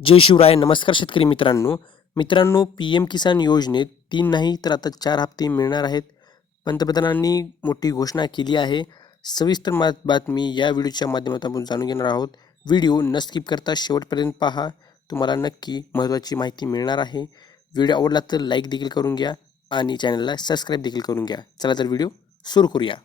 जय शिवराय नमस्कार शेतकरी मित्रांनो. मित्रांनो पी एम किसान योजनेत तीन नाही तर आता चार हप्ते मिळणार आहेत. पंतप्रधानांनी मोठी घोषणा केली आहे. सविस्तर मा बातमी या व्हिडिओच्या माध्यमातून आपण जाणून घेणार आहोत. व्हिडिओ न स्किप करता शेवटपर्यंत पहा. तुम्हाला नक्की महत्त्वाची माहिती मिळणार आहे. व्हिडिओ आवडला तर लाईक देखील करून घ्या आणि चॅनलला सबस्क्राईब देखील करून घ्या. चला तर व्हिडिओ सुरू करूया.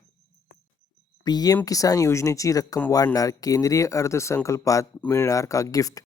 पी एम किसान योजनेची रक्कम वाढणार केंद्रीय अर्थसंकल्पात मिळणार का गिफ्ट?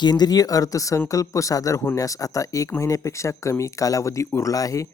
केंद्रीय अर्थसंकल्प सादर होण्यास आता एक महिन्यापेक्षा कमी कालावधी उरला आहे.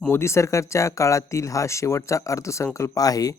मोदी सरकारच्या काळातील हा शेवटचा अर्थसंकल्प आहे.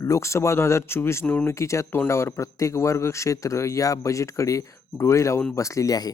लोकसभा दोन हजार चोवीस निवडणुकीच्या तोंडावर प्रत्येक वर्ग क्षेत्र या बजेटकडे डोळे लावून बसलेले आहे.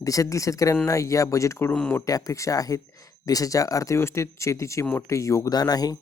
देशातील शेतकऱ्यांना या बजेटकडून मोठ्या अपेक्षा आहेत. देशाच्या अर्थव्यवस्थेत शेतीचे मोठे योगदान आहे.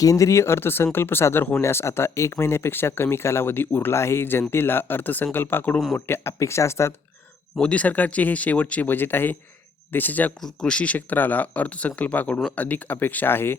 केंद्रीय अर्थसंकल्प सादर होण्यास आता एक महिन्यापेक्षा कमी कालावधी उरला आहे. जनतेला अर्थसंकल्पाकडून मोठ्या अपेक्षा असतात. मोदी सरकारचे हे शेवटचे बजेट आहे. देशाच्या कृ- कृषी क्षेत्राला अर्थसंकल्पाकडून अधिक अपेक्षा आहे.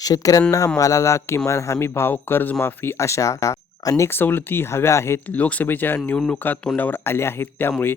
शेतकऱ्यांना मालाला किमान हमी भाव कर्जमाफी अशा अनेक सवलती हव्या आहेत. लोकसभेच्या निवडणुका तोंडावर आल्या आहेत. त्यामुळे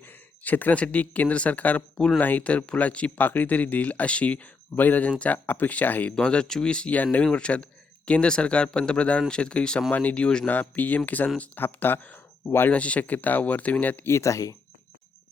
शेतकऱ्यांसाठी केंद्र सरकार पूल नाही तर पुलाची पाकळी तरी देईल अशी बळीराजांच्या अपेक्षा आहे. दोन हजार चोवीस या नवीन वर्षात केंद्र सरकार पंतप्रधान शेतकरी सन्मान निधी योजना पी एम किसान हप्ता वाढवण्याची शक्यता वर्तविण्यात येत आहे.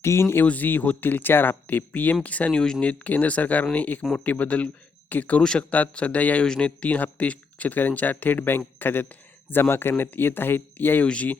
तीन ऐवजी होतील चार हप्ते. पी एम किसान योजनेत केंद्र सरकारने एक मोठे बदल के करू शकतात. सध्या या योजनेत तीन हप्ते शेतकऱ्यांच्या थेट बँक खात्यात जमा करण्यात येत आहेत. याऐवजी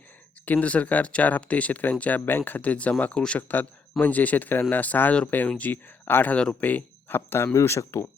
केंद्र सरकार चार हप्ते शेतकऱ्यांच्या बँक खात्यात जमा करू शकतात. म्हणजे शेतकऱ्यांना सहा हजार रुपयाऐवजी आठ हजार रुपये हप्ता मिळू शकतो.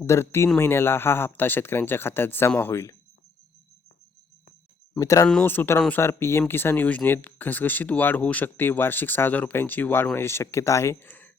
दर तीन महिन्याला हा हप्ता शेतकऱ्यांच्या खात्यात जमा होईल. मित्रांनो सूत्रानुसार पी एम किसान योजनेत घसघशीत वाढ होऊ शकते. वार्षिक सहा हजार रुपयांची वाढ होण्याची शक्यता आहे.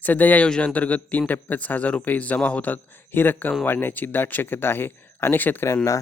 सध्या या योजनेअंतर्गत तीन टप्प्यात सहा हजार रुपये जमा होतात. ही रक्कम वाढण्याची दाट शक्यता आहे. अनेक शेतकऱ्यांना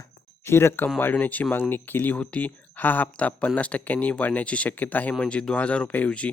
ही रक्कम वाढवण्याची मागणी केली होती. हा हप्ता पन्नास टक्क्यांनी वाढण्याची शक्यता आहे. म्हणजे दोन हजार रुपयाऐवजी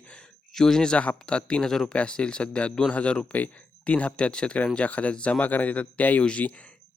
योजनेचा हप्ता तीन हजार रुपये असेल. सध्या दोन हजार रुपये तीन हप्त्यात शेतकऱ्यांच्या खात्यात जमा करण्यात येतात त्याऐवजी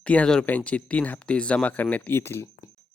तीन हजार रुपयांचे तीन हप्ते जमा करण्यात येतील.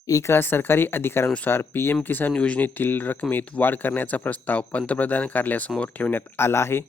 एका सरकारी अधिकाऱ्यानुसार पी एम किसान योजनेतील रकमेत वाढ करण्याचा प्रस्ताव पंतप्रधान कार्यालयासमोर ठेवण्यात आला आहे.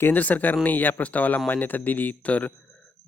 केंद्र सरकारने या प्रस्तावाला मान्यता दिली तर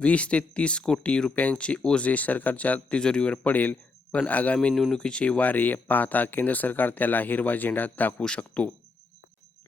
वीस ते तीस कोटी रुपयांचे ओझे सरकारच्या तिजोरीवर पडेल पण आगामी निवडणुकीचे वारे पाहता केंद्र सरकार त्याला हिरवा झेंडा दाखवू शकतो.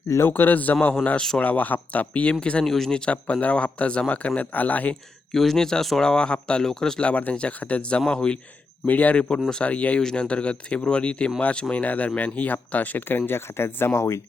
लवकरच जमा होणार सोळावा हप्ता. पी एम किसान योजनेचा पंधरावा हप्ता जमा करण्यात आला आहे. योजनेचा सोळावा हप्ता लवकरच लाभार्थ्यांच्या खात्यात जमा होईल. मीडिया रिपोर्टनुसार या योजनेअंतर्गत फेब्रुवारी ते मार्च महिन्यादरम्यान ही हप्ता शेतकऱ्यांच्या खात्यात जमा होईल.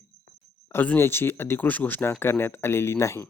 अजून याची अधिकृत घोषणा करण्यात आलेली नाही.